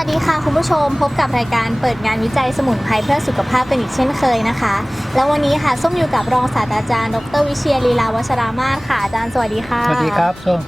ค่ะคุณผู้ชมพบกับรายการเปิดงานวิจัยสมุนไพรเพื่อสุขภาพกันอีกเช่นเคยนะคะ แล้ววันนี้ค่ะส้มอยู่กับรองศาสตราจารย์ดรวิเชียรลีลาวัชรามาศค่ะอาจารย์สวัสดีค่ะสวัสดีครับส้ม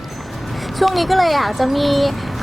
ช่วงนี้ก็เลยอยากจะมี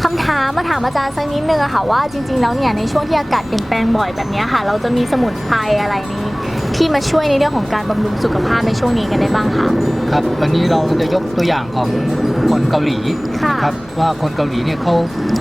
คำถามมาถามอาจารย์สักนิดนึงอะค่ะว่าจริงๆแล้วเนี่ยในช่วงที่อากาศเปลี่ยนแปลงบ่อยแบบเนี้ยค่ะ เราจะมีสมุนไพรอะไรนี้ ที่มาช่วยในเรื่องของการบำรุงสุขภาพในช่วงนี้กันได้บ้างคะครับวันนี้เราจะยกตัวอย่างของคนเกาหลีค่ะนะครับว่าคนเกาหลีเนี่ยเขา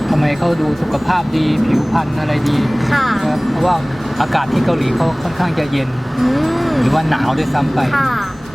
ทำไมเขาดูสุขภาพดีผิวพรรณอะไรดีค่ะนะครับเพราะว่าอากาศที่เกาหลีเขาค่อนข้างจะเย็น อืมหรือว่าหนาวด้วยซ้ำไปค่ะ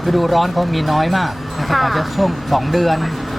ฤดูร้อนเขามีน้อยมากนะครับค่ะ อาจจะช่วง2เดือน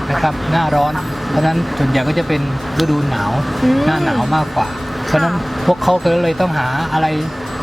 นะครับหน้าร้อน เพราะฉะนั้นส่วนใหญ่ก็จะเป็นฤดูหนาว อืม หน้าหนาวมากกว่า เพราะฉะนั้นพวกเขาก็เลยต้องหาอะไร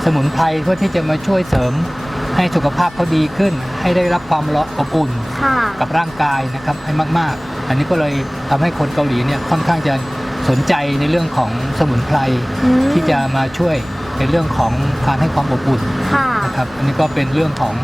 สมุนไพรเพื่อที่จะมาช่วยเสริมให้สุขภาพเขาดีขึ้น ให้ได้รับความร้อนอบอุ่นค่ะ กับร่างกายนะครับให้มาก ๆ อันนี้ก็เลยทำให้คนเกาหลีเนี่ยค่อนข้างจะสนใจในเรื่องของสมุนไพรอืม ที่จะมาช่วยในเรื่องของการให้ความอบอุ่นค่ะ นะครับอันนี้ก็เป็นเรื่องของ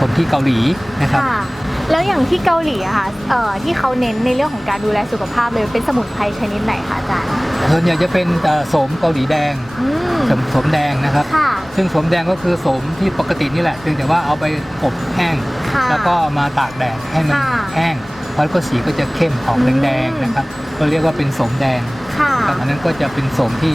คนที่เกาหลีนะครับ ค่ะ แล้วอย่างที่เกาหลีอะค่ะเอ่อที่เขาเน้นในเรื่องของการดูแลสุขภาพเลยเป็นสมุนไพรชนิดไหนคะอาจารย์ส่วนใหญ่จะเป็นเอ่อโสมเกาหลีแดงอืม โสมโสมแดงนะครับ ค่ะ ซึ่งโสมแดงก็คือโสมที่ปกตินี่แหละเพียงแต่ว่าเอาไปอบแห้ง ค่ะแล้วก็มาตากแดดให้มันค่ะ แห้งเพราะก็สีก็จะเข้มออกอืมแดงๆนะครับ ก็เรียกว่าเป็นโสมแดงค่ะ ครับอันนั้นก็จะเป็นโสมที่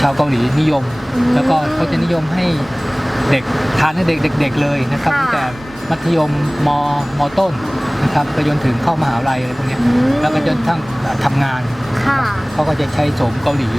ชาวเกาหลีนิยม อืมแล้วก็เขาจะนิยมให้เด็กทานให้เด็กเด็กๆเลยนะครับค่ะ ตั้งแต่ มัธยมมมต้นนะครับไปจนถึงเข้ามหาวิทยาลัยอะไรพวกเนี้ยอืมแล้วก็จนทั้งทำงานค่ะ เขาก็จะใช้โสมเกาหลี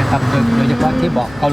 นะครับโดยอืมโดยเฉพาะที่บอกเกา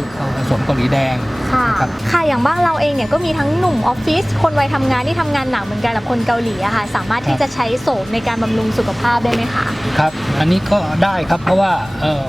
โสมเกาหลีแดง ค่ะ ครับ ค่ะ อย่างบ้านเราเองเนี่ยก็มีทั้งหนุ่มออฟฟิศ คนวัยทำงานที่ทำงานหนักเหมือนกันกับคนเกาหลีอะค่ะ สามารถที่จะใช้โสมในการบำรุงสุขภาพได้ไหมคะ ครับ อันนี้ก็ได้ครับเพราะว่าเอ่อ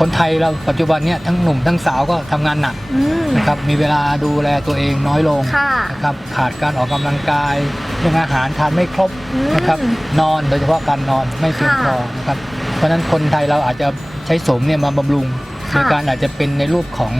คนไทยเราปัจจุบันเนี่ยทั้งหนุ่มทั้งสาวก็ทำงานหนักอืม นะครับมีเวลาดูแลตัวเองน้อยลงค่ะนะครับขาดการออกกำลังกายเรื่องอาหารทานไม่ครบอืมนะครับนอนโดยเฉพาะการนอนไม่เพียงพอค่ะนะครับเพราะฉะนั้นคนไทยเราอาจจะใช้โสมเนี่ยมาบำรุงค่ะ โดยการอาจจะเป็นในรูปของ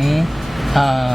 เอ่อ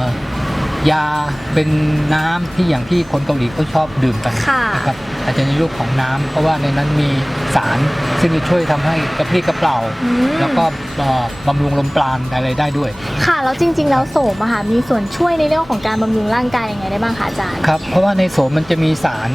ยาเป็นน้ำที่อย่างที่คนเกาหลีเขาชอบดื่มกันค่ะนะครับอาจจะในรูปของน้ำเพราะว่าในนั้นมีสารซึ่งจะช่วยทำให้กระปรี้กระเปร่าอืมแล้วก็เอ่อบำรุงลมปราณอะไรได้ด้วย ค่ะแล้วจริง ๆ แล้วโสมอะค่ะมีส่วนช่วยในเรื่องของการบำรุงร่างกายยังไงได้บ้างคะอาจารย์ครับเพราะว่าในโสมมันจะมีสาร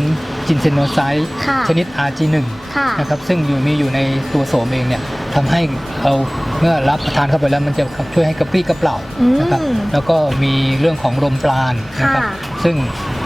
จินเซโนไซด์ค่ะชนิด RG1 ค่ะนะครับซึ่งอยู่มีอยู่ในตัวโสมเองเนี่ยทำให้เราเมื่อรับประทานเข้าไปแล้วมันจะช่วยให้กระปรี้กระเปร่าอืมนะครับแล้วก็มีเรื่องของลมปราณนะครับค่ะซึ่ง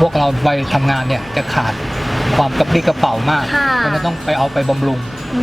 พวกเราไปทำงานเนี่ยจะขาดความกระปรี้กระเปร่ามากค่ะเพราะฉะนั้นต้องไปเอาไปบำรุง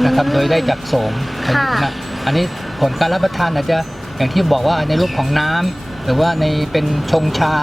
นะครับอืมโดยได้จากโสมค่ะนะอันนี้ผลการรับประทานอาจจะอย่างที่บอกว่าในรูปของน้ำหรือว่าในเป็นชงชา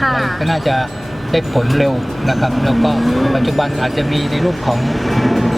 ค่ะอะไรก็น่าจะ ได้ผลเร็วนะครับ แล้วก็ปัจจุบันอาจจะมีในรูปของ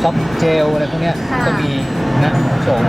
ซอฟต์เจลอะไรพวกเนี้ยค่ะก็มีนะโสม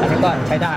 อันนี้ก็ใช้ได้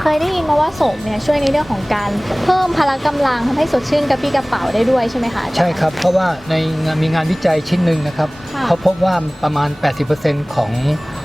เคยได้ยินมาว่าโสมเนี่ยช่วยในเรื่องของการเพิ่มพละกำลังทำให้สดชื่นกระปรี้กระเป๋าได้ด้วยใช่ไหมคะอาจาย์ใช่ครับ เพราะว่าในงานมีงานวิจัยชิ้นหนึ่งนะครับค่ะเขาพบว่าประมาณ 80%ของ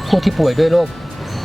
ผู้ที่ป่วยด้วยโรค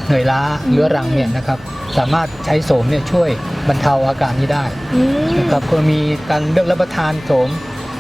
เหนื่อยล้าอืมเรื้อรังเนี่ยนะครับสามารถใช้โสมเนี่ยช่วยบรรเทาอาการนี้ได้อืมนะครับก็มีการเลือกรับประทานโสม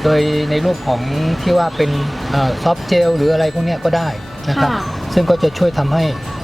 โดยในรูปของที่ว่าเป็นซอฟต์เจลหรืออะไรพวกเนี้ยก็ได้นะครับค่ะซึ่งก็จะช่วยทำให้เอ่อ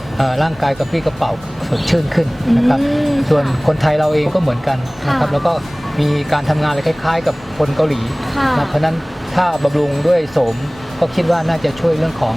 ร่างกายกระปรี้กระเป๋าสดชื่นขึ้นนะครับอืมส่วนค่ะคนไทยเราเองก็เหมือนกันนะครับค่ะแล้วก็มีการทำงานอะไรคล้าย ๆ กับคนเกาหลีค่ะนะเพราะฉะนั้นถ้าบำรุงด้วยโสมก็คิดว่าน่าจะช่วยเรื่องของ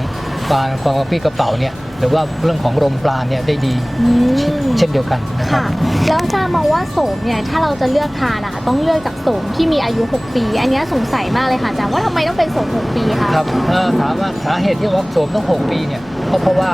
การความกระปรี้กระเป๋าเนี่ย หรือว่าเรื่องของลมปราณเนี่ยได้ดีอืมเช่นเดียวกันนะครับ ค่ะ แล้วอาจารย์มองว่าโสมเนี่ยถ้าเราจะเลือกทานอะค่ะต้องเลือกจากโสมที่มีอายุ 6 ปี อันเนี้ยสงสัยมากเลยค่ะอาจารย์ว่าทำไมต้องเป็นโสม 6 ปีคะครับเอ่อถามว่าสาเหตุที่ว่าโสมต้อง 6 ปีเนี่ยก็เพราะว่า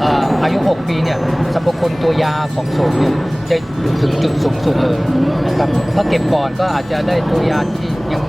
เอ่ออายุ 6 ปีเนี่ยสรรพคุณตัวยาของโสมเนี่ยจะถึงจุดสูงสุดเลยนะครับถ้าเก็บก่อนก็อาจจะได้ตัวยาที่ยัง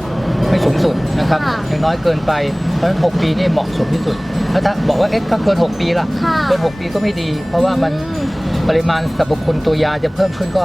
ไม่สูงสุดนะครับค่ะ ยังน้อยเกินไปเพราะฉะนั้น 6 ปีนี่เหมาะสมที่สุด แล้วถ้าบอกว่าเอ๊ะถ้าเกิน 6 ปีล่ะ ค่ะเกิน 6 ปีก็ไม่ดี เพราะว่ามันอืม ปริมาณสรรพคุณตัวยาจะเพิ่มขึ้นก็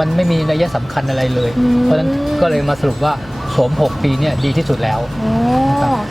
มันไม่มีนัยสำคัญอะไรเลย อืม เพราะฉะนั้นก็เลยมาสรุปว่าโสโสม6 ปีเนี่ยดีที่สุดแล้ว โอ้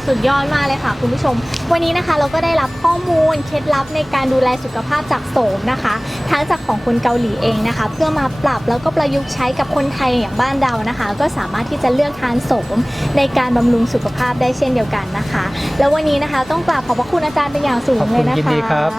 สุดยอดมากเลยค่ะ คุณผู้ชม วันนี้นะคะเราก็ได้รับข้อมูลเคล็ดลับในการดูแลสุขภาพจากโสมนะคะ ทั้งจากของคนเกาหลีเองนะคะ เพื่อมาปรับแล้วก็ประยุกต์ใช้กับคนไทยอย่างบ้านเรานะคะ ก็สามารถที่จะเลือกทานโสมในการบำรุงสุขภาพได้เช่นเดียวกันนะคะ แล้ววันนี้นะคะต้องกราบขอบพระคุณอาจารย์เป็นอย่างสูงเลยนะขอบคุณยินคะดีครับ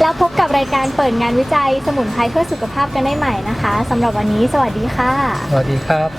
แล้วพบกับรายการเปิดงานวิจัยสมุนไพรเพื่อสุขภาพกันได้ใหม่นะคะสำหรับวันนี้ สวัสดีค่ะ สวัสดีครับ